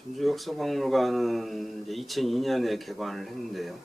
전주 역사박물관은 이제 2002년에 개관을 했는데요.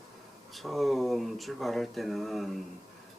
처음 출발할 때는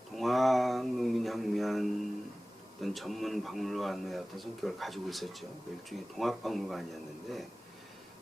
동학농민혁명 어떤 전문 박물관의 어떤 성격을 가지고 있었죠. 일종의 동학박물관이었는데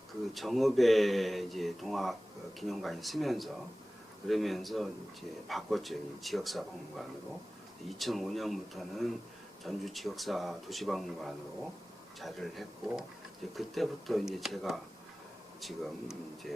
그 정읍에 이제 동학 기념관이 쓰면서 그러면서 이제 바꿨죠. 이 지역사 박물관으로 2005년부터는 전주 지역사 도시박물관으로 자리를 했고 이제 그때부터 이제 제가 지금 이제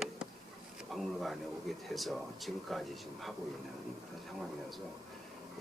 박물관에 오게 돼서 지금까지 지금 하고 있는 그런 상황이어서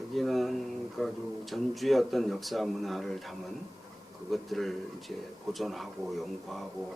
여기는 그러니까 좀 전주의 어떤 역사 문화를 담은 그것들을 이제 보존하고 연구하고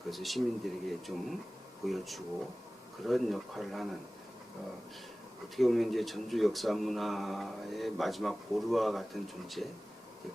그래서 시민들에게 좀 보여주고 그런 역할을 하는 어, 어떻게 보면 이제 전주 역사 문화의 마지막 보루와 같은 존재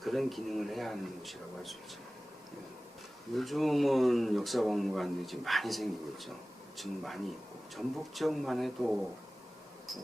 그런 기능을 해야 하는 곳이라고 할 수 있죠. 예. 요즘은 역사박물관들이 지금 많이 생기고 있죠. 지금 많이 있고 전북 지역만 해도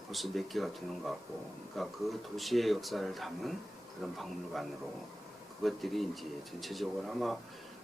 벌써 몇 개가 되는 것 같고, 그러니까 그 도시의 역사를 담은 그런 박물관으로 그것들이 이제 전체적으로 아마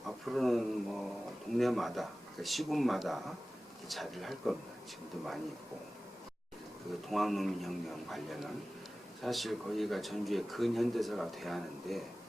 앞으로는 뭐 동네마다 그러니까 시군마다 자리를 할 겁니다. 지금도 많이 있고 그 동학농민혁명 관련은 사실 거기가 전주의 근현대사가 돼야 하는데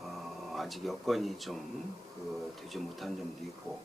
어, 아직 여건이 좀 그 되지 못한 점도 있고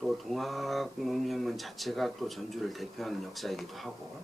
또 동학농민혁명 자체가 또 전주를 대표하는 역사이기도 하고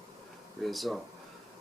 그래서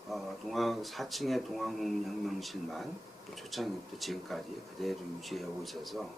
어, 동학 4층의 동학농민혁명실만 또 초창기부터 지금까지 그대로 유지하고 있어서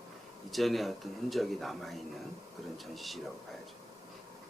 이전에 어떤 흔적이 남아있는 그런 전시실이라고 봐야죠.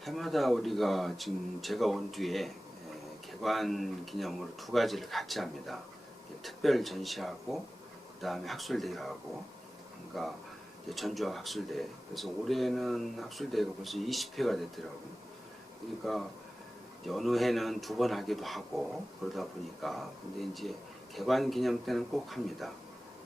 해마다 우리가 지금 제가 온 뒤에 에, 개관 기념으로 두 가지를 같이 합니다. 특별 전시하고 그 다음에 학술대회하고 그러니까 전주학 학술대회 그래서 올해는 학술대회가 벌써 20회가 됐더라고요. 그러니까 어느 해는 두 번 하기도 하고 그러다 보니까 근데 이제 개관 기념 때는 꼭 합니다.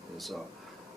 그래서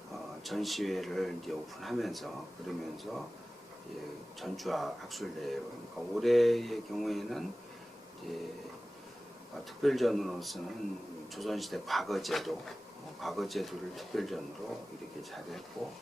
어, 전시회를 이제 오픈하면서 그러면서 이제 전주학 학술대회 그러니까 올해의 경우에는 이제 어, 특별전으로서는 조선시대 과거제도 어, 과거 제도를 특별전으로 이렇게 잘했고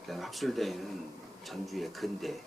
그다음 에 학술대회는 전주의 근대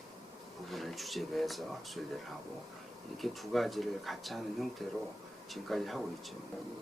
부분을 주제로 해서 학술대를 하고 이렇게 두 가지를 같이 하는 형태로 지금까지 하고 있죠.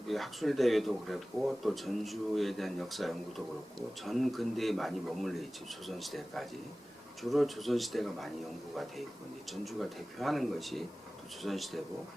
우리 학술대회도 그랬고 또 전주에 대한 역사 연구도 그렇고 전 근대에 많이 머물러 있죠. 조선시대까지. 주로 조선시대가 많이 연구가 돼 있고 전주가 대표하는 것이 또 조선시대고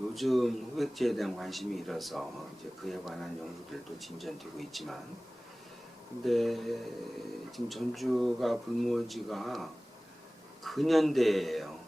요즘 후백제에 대한 관심이 일어서 이제 그에 관한 연구들도 진전되고 있지만 근데 지금 전주가 불모지가 근현대예요.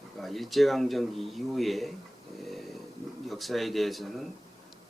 그러니까 일제강점기 이후에 에, 역사에 대해서는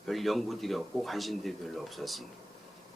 별 연구들이 없고 관심들이 별로 없었습니다.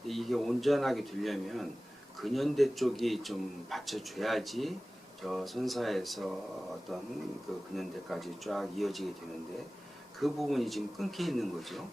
이게 온전하게 되려면 근현대 쪽이 좀 받쳐줘야지 저 선사에서 어떤 그 근현대까지 쫙 이어지게 되는데 그 부분이 지금 끊겨 있는 거죠.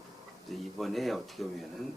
이번에 어떻게 보면은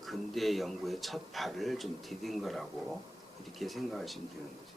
근대 연구의 첫 발을 좀 디딘 거라고 이렇게 생각하시면 되는 거죠.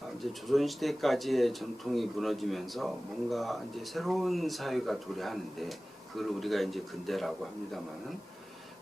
아, 이제 조선 시대까지의 전통이 무너지면서 뭔가 이제 새로운 사회가 도래하는데 그걸 우리가 이제 근대라고 합니다만은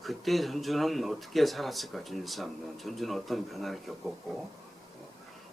그때 전주는 어떻게 살았을까 전주 사람들은 전주는 어떤 변화를 겪었고 어,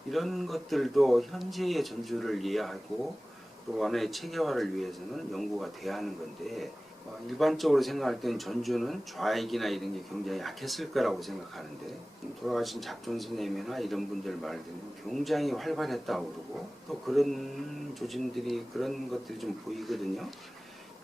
이런 것들도 현재의 전주를 이해하고 또 하나의 체계화를 위해서는 연구가 돼야 하는 건데 어, 일반적으로 생각할 때는 전주는 좌익이나 이런 게 굉장히 약했을 거라고 생각하는데 돌아가신 작존 선생님이나 이런 분들 말 들으면 굉장히 활발했다고 그러고 또 그런 조짐들이 그런 것들이 좀 보이거든요.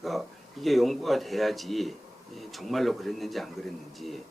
그러니까 이게 연구가 돼야지 이 정말로 그랬는지 안 그랬는지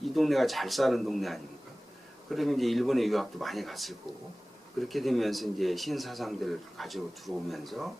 이 동네가 잘 사는 동네 아닙니까? 그러면 이제 일본에 유학도 많이 갔을 거고 그렇게 되면서 이제 신사상들을 가지고 들어오면서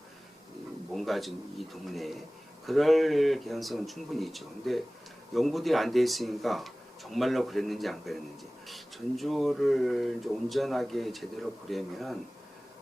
뭔가 좀이 동네에 그럴 개연성은 충분히 있죠. 근데 연구들이 안 돼 있으니까 정말로 그랬는지 안 그랬는지 전주를 이제 온전하게 제대로 보려면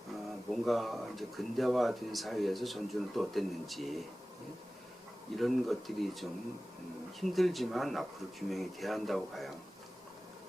어, 뭔가 이제 근대화된 사회에서 전주는 또 어땠는지 예? 이런 것들이 좀 음, 힘들지만 앞으로 규명이 돼야 한다고 봐요.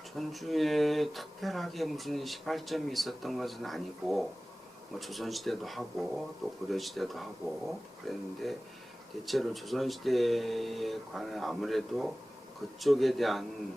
전주에 특별하게 무슨 18점이 있었던 것은 아니고 뭐 조선시대도 하고 또 고려시대도 하고 그랬는데 대체로 조선시대에 관한 아무래도 그쪽에 대한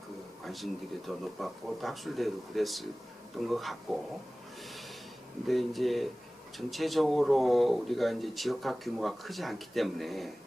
그 관심들이 더 높았고 또 학술대로 그랬을 있었던 것 같고. 근데 이제 전체적으로 우리가 이제 지역학 규모가 크지 않기 때문에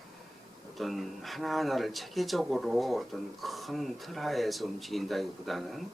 어떤 하나하나를 체계적으로 어떤 큰 틀 하에서 움직인다기보다는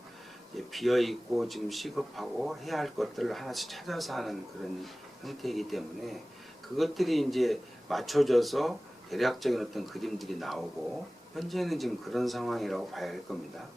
이제 비어 있고 지금 시급하고 해야 할 것들을 하나씩 찾아서 하는 그런 형태이기 때문에 그것들이 이제 맞춰져서 대략적인 어떤 그림들이 나오고 현재는 지금 그런 상황이라고 봐야 할 겁니다.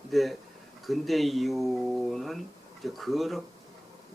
근데 근대 이후는 이제 그런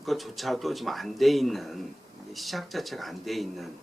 것조차도 지금 안 돼 있는 시작 자체가 안 돼 있는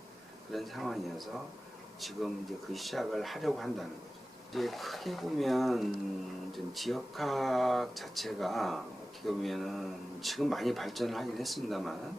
그런 상황이어서 지금 이제 그 시작을 하려고 한다는 거죠. 이제 크게 보면 좀 지역학 자체가 어떻게 보면은 지금 많이 발전을 하긴 했습니다만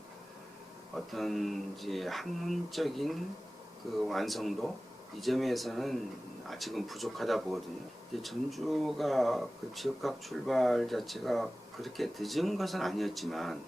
어떤 이제 학문적인 그 완성도 이 점에서는 아직은 부족하다 보거든요. 이제 전주가 그 지역학 출발 자체가 그렇게 늦은 것은 아니었지만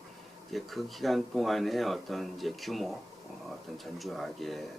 이제 그 기간 동안에 어떤 이제 규모, 어, 어떤 전주학의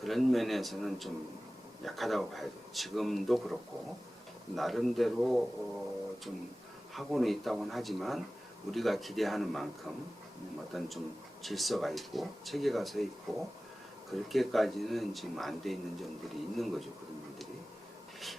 그런 면에서는 좀 약하다고 봐야죠. 지금도 그렇고 나름대로 어, 좀 하고는 있다고는 하지만 우리가 기대하는 만큼 음, 어떤 좀 질서가 있고 체계가 서 있고 그렇게까지는 지금 안 돼 있는 점들이 있는 거죠 그런 분들이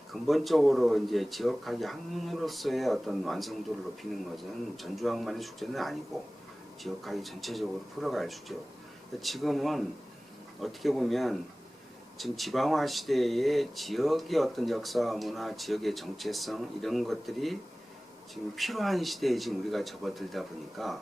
근본적으로 이제 지역학이 학문으로서의 어떤 완성도를 높이는 것은 전주학만의 숙제는 아니고 지역학이 전체적으로 풀어갈 숙제고 지금은 어떻게 보면 지금 지방화 시대의 지역의 어떤 역사 문화 지역의 정체성 이런 것들이 지금 필요한 시대에 지금 우리가 접어들다 보니까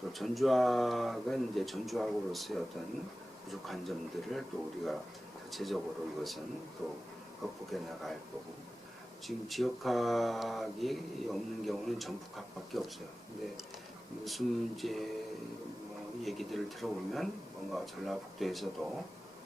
또 전주학은 이제 전주학으로서의 어떤 부족한 점들을 또 우리가 자체적으로 이것은 또 극복해 나갈 거고 지금 지역학이 없는 경우는 전북학밖에 없어요. 근데 무슨 이제 뭐 얘기들을 들어보면 뭔가 전라북도에서도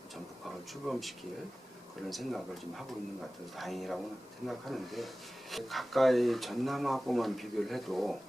전북학을 출범시킬 그런 생각을 좀 하고 있는 것 같아서 다행이라고 생각하는데 가까이 전남하고만 비교를 해도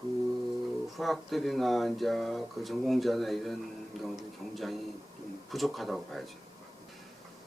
그 후학들이나 이제 그 전공자나 이런 경우도 굉장히 좀 부족하다고 봐야죠.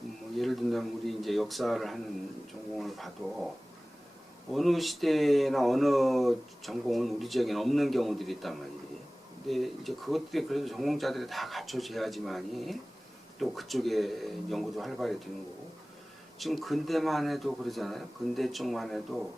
음, 뭐 예를 들면 우리 이제 역사를 하는 전공을 봐도 어느 시대나 어느 전공은 우리 지역에는 없는 경우들이 있단 말이에요. 근데 이제 그것들이 그래도 전공자들이 다 갖춰져야지만이 또 그쪽에 연구도 활발히 되는 거고 지금 근대만 해도 그러잖아요. 근대 쪽만 해도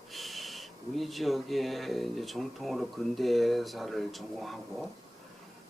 우리 지역에 이제 정통으로 근대사를 전공하고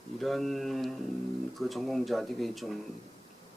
이런 그 전공자들이 좀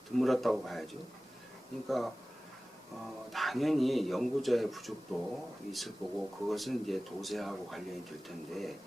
드물었다고 봐야죠. 그러니까 어, 당연히 연구자의 부족도 있을 거고 그것은 이제 도세하고 관련이 될 텐데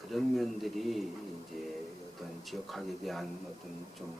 그런 면들이 이제 어떤 지역학에 대한 어떤 좀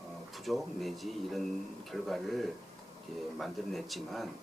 어, 부족 내지 이런 결과를 만들어냈지만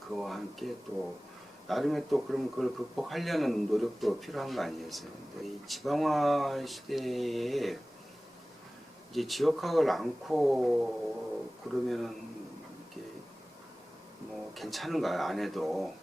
그와 함께 또 나름의 또 그럼 그걸 극복하려는 노력도 필요한 거 아니겠어요? 근데 이 지방화 시대에 이제 지역학을 않고 그러면은 이게 뭐 괜찮은가요? 안 해도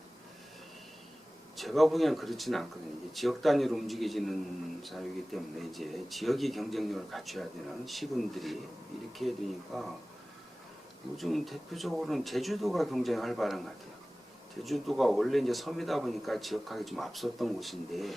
제가 보기엔 그렇지는 않거든요. 이게 지역 단위로 움직여지는 사회이기 때문에 이제 지역이 경쟁력을 갖춰야 되는 시군들이 이렇게 되니까 요즘 대표적으로는 제주도가 굉장히 활발한 것 같아요. 제주도가 원래 이제 섬이다 보니까 지역학이 좀 앞섰던 곳인데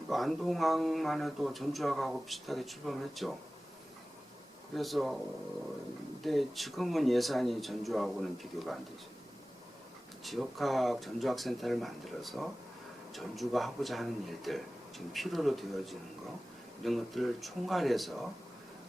이거 안동항만 해도 전주학하고 비슷하게 출범했죠. 그래서 어, 근데 지금은 예산이 전주하고는 비교가 안 되죠. 지역학 전주학센터를 만들어서 전주가 하고자 하는 일들 지금 필요로 되어지는 거 이런 것들을 총괄해서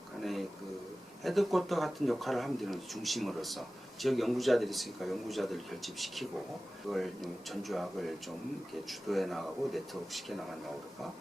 간의 그 헤드쿼터 같은 역할을 하면 되는. 중심으로서 지역 연구자들이 있으니까 연구자들을 결집시키고 그걸 좀 전주학을 좀 이렇게 주도해 나가고 네트워크 시켜 나간다고 그럴까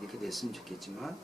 이렇게 됐으면 좋겠지만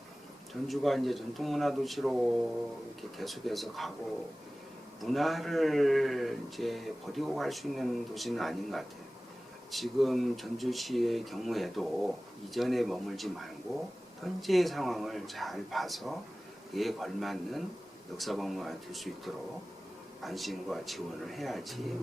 전주가 이제 전통문화 도시로 이렇게 계속해서 가고 문화를 이제 버리고 갈 수 있는 도시는 아닌 것 같아요. 지금 전주시의 경우에도 이전에 머물지 말고 현재의 상황을 잘 봐서 그에 걸맞는 역사박물관이 될 수 있도록 안심과 지원을 해야지.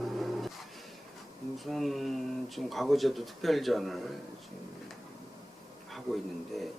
우선 지금 과거제도 특별전을 지금 하고 있는데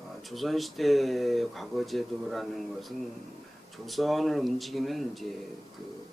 어, 조선시대 과거제도라는 것은 조선을 움직이는 이제 그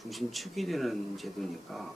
중심 축이 되는 제도니까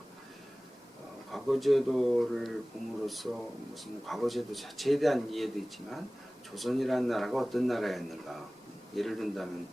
어, 과거제도를 봄으로써 무슨 과거제도 자체에 대한 이해도 있지만 조선이라는 나라가 어떤 나라였는가 예를 든다면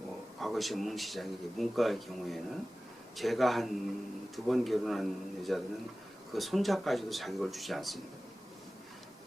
뭐 과거 시험 문시장에게 문과의 경우에는 제가 한 두 번 결혼한 여자들은 그 손자까지도 자격을 주지 않습니다.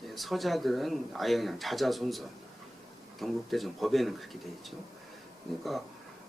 예, 서자들은 아예 그냥 자자손설 경국대전 법에는 그렇게 돼 있죠. 그러니까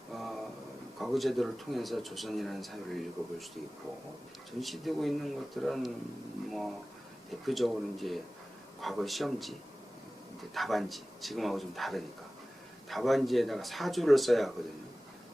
어, 과거 제도를 통해서 조선이라는 사회를 읽어볼 수도 있고 전시되고 있는 것들은 뭐 대표적으로 이제 과거 시험지, 이제 답안지 지금하고 좀 다르니까 답안지에다가 사주를 써야 하거든요.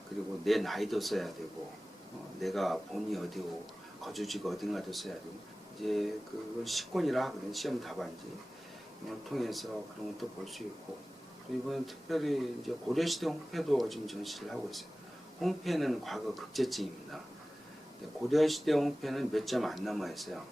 그리고 내 나이도 써야 되고 어, 내가 본이 어디고 거주지가 어딘가도 써야 되고 이제 그걸 식권이라 하거든요. 시험 답안지 이걸 통해서 그런 것도 볼 수 있고 또 이번에 특별히 이제 고려시대 홍패도 지금 전시를 하고 있어요. 홍패는 과거 극제증입니다. 근데 고려시대 홍패는 몇 점 안 남아 있어요.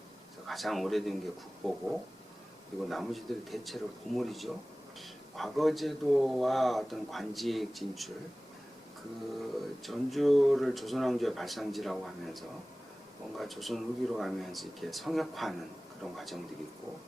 가장 오래된 게 국보고 그리고 나머지들이 대체로 보물이죠. 과거 제도와 어떤 관직 진출 그 전주를 조선왕조의 발상지라고 하면서 뭔가 조선 후기로 가면서 이렇게 성역화하는 그런 과정들이 있고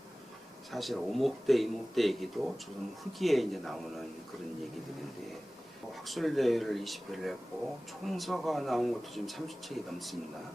사실 오목대 이목대 얘기도 조선 후기에 이제 나오는 그런 얘기들인데 학술 대회를 20회를 했고 총서가 나온 것도 지금 30책이 넘습니다.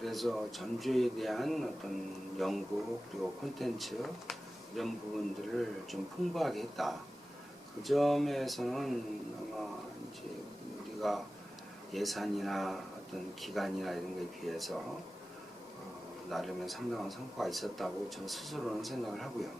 그래서 전주에 대한 어떤 연구 그리고 콘텐츠 이런 부분들을 좀 풍부하게 했다. 그 점에서는 아마 이제 우리가 예산이나 어떤 기간이나 이런 거에 비해서 어, 나름의 상당한 성과가 있었다고 저 스스로는 생각을 하고요.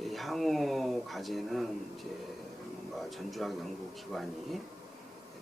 이 향후 과제는 이제 뭔가 전주학 연구기관이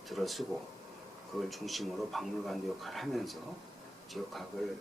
들어서고 그걸 중심으로 박물관도 역할을 하면서 지역학을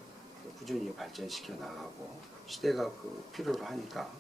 꾸준히 발전시켜 나가고 시대가 그 필요로 하니까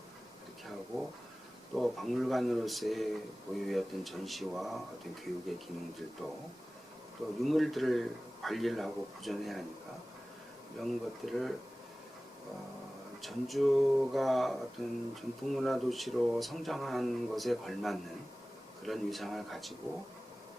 그렇게 하고 또 박물관으로서의 고유의 어떤 전시와 어떤 교육의 기능들도 또 유물들을 관리를 하고 보존해야 하니까 이런 것들을 어, 전주가 어떤 전통문화 도시로 성장한 것에 걸맞는 그런 위상을 가지고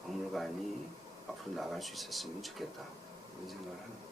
박물관이 앞으로 나갈 수 있었으면 좋겠다 이런 생각을 합니다.